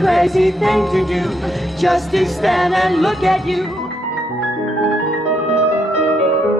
crazy thing to do, just to stand and look at you.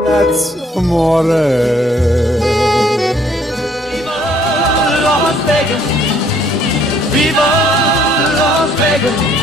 That's amore. Viva Las Vegas! Viva Las Vegas!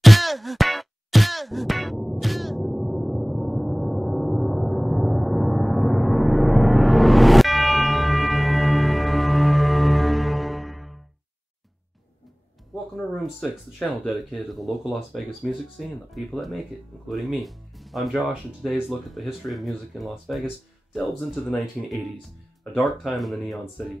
Welcome to Room 6, the channel dedicated to the local Las Vegas music scene and the people that make it, including me. I'm Josh, and today's look at the history of music in Las Vegas delves into the 1980s, a dark time in the Neon City.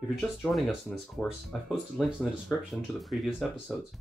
If you're just joining us in this course, I've posted links in the description to the previous episodes.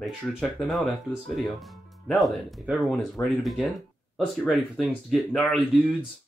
Make sure to check them out after this video. Now then, if everyone is ready to begin, let's get ready for things to get gnarly, dudes!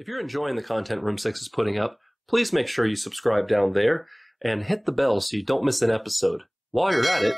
If you're enjoying the content Room 6 is putting up, please make sure you subscribe down there and hit the bell so you don't miss an episode. While you're at it,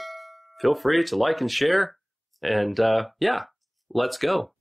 feel free to like and share. And uh, yeah, let's go.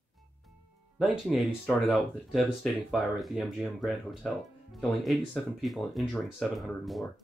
1980 started out with a devastating fire at the MGM Grand Hotel, killing 87 people and injuring 700 more.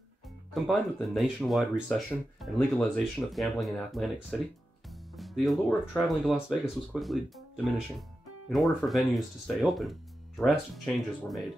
Combined with the nationwide recession and legalization of gambling in Atlantic City, the allure of traveling to Las Vegas was quickly diminishing. In order for venues to stay open, drastic changes were made.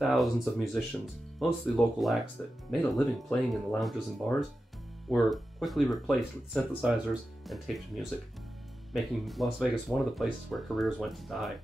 Thousands of musicians, mostly local acts that made a living playing in the lounges and bars, were quickly replaced with synthesizers and taped music, making Las Vegas one of the places where careers went to die.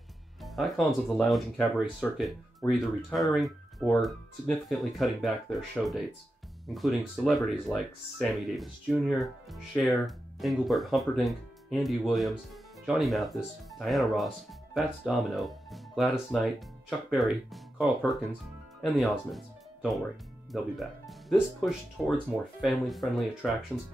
Icons of the lounge and cabaret circuit were either retiring or significantly cutting back their show dates, including celebrities like Sammy Davis Jr., Cher, Engelbert Humperdinck, Andy Williams, Johnny Mathis, Diana Ross, Fats Domino, Gladys Knight, Chuck Berry, Carl Perkins, and the Osmonds. Don't worry, they'll be back. This push towards more family friendly attractions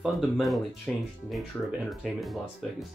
fundamentally changed the nature of entertainment in Las Vegas.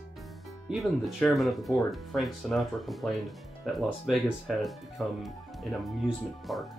Even the chairman of the board, Frank Sinatra, complained that Las Vegas had become an amusement park.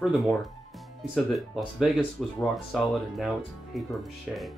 Furthermore, he said that Las Vegas was rock solid and now it's paper mache.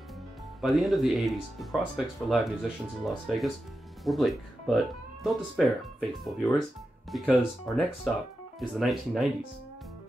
By the end of the 80s, the prospects for live musicians in Las Vegas were bleak, but don't despair, faithful viewers, because our next stop is the 1990s.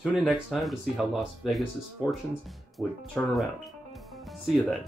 Tune in next time to see how Las Vegas's fortunes would turn around. See you then.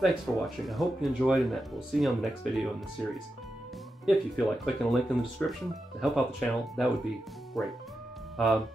Thanks for watching. I hope you enjoyed and that we'll see you on the next video in the series. If you feel like clicking a link in the description to help out the channel, that would be great. Um,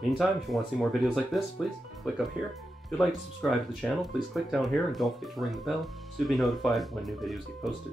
meantime, if you want to see more videos like this, please click up here. If you'd like to subscribe to the channel, please click down here and don't forget to ring the bell so you'll be notified when new videos get posted.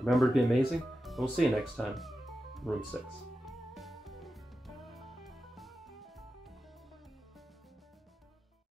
Remember to be amazing, and we'll see you next time, Room 6.